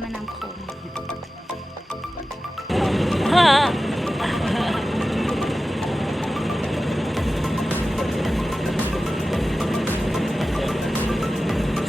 แม่น้ำโขง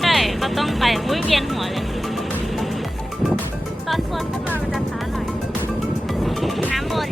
ใช่เขาต้องไปอุ้ยเวียนหัวเลย ตอนฝนขึ้นมามันจะช้าหน่อย น้ำบน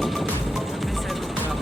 สนุกครับ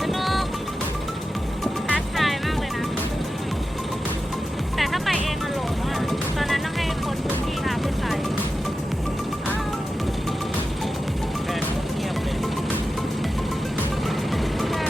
สนุกท้าทายมากเลยนะ แต่ถ้าไปเองมันหลงอะ ตอนนั้นต้องให้คนพื้นที่พาขึ้นไปอ้าวแต่เงียบเลยใช่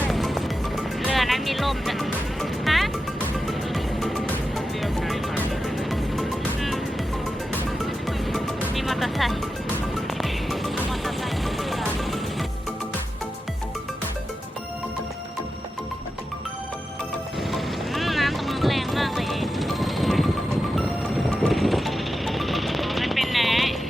เรือนั้นมีลมจ้ะฮะ เรียวใช้ผ่านอืมมีมอเตอร์ไซค์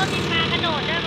โอ้มีปลากระโดดด้วย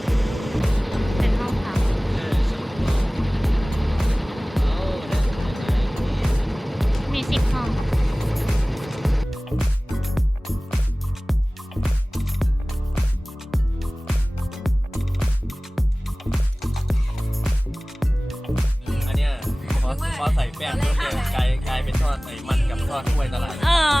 พอพอใส่แป้งปุ๊บเนี่ยกลายกลายเป็นทอดไอ้มันกับทอดกล้วยตลาดเออ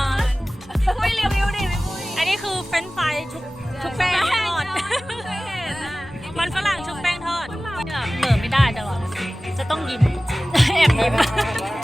ไม่รีวิวดิพี่ปุ้ยอันนี้คือเฟรนช์ฟรายชุบชุบแป้งทอดมันฝรั่งชุบแป้งทอดเหม่อไม่ได้ตลอดจะต้องยิ้มแอบยิ้ม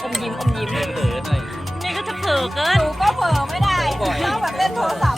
อมยิ้มอมยิ้มเดินเดินหน่อยนี่ก็จะเผลอเกินหนูก็เผลอไม่ได้บ่อยชอบแบบเล่นโทรศัพท์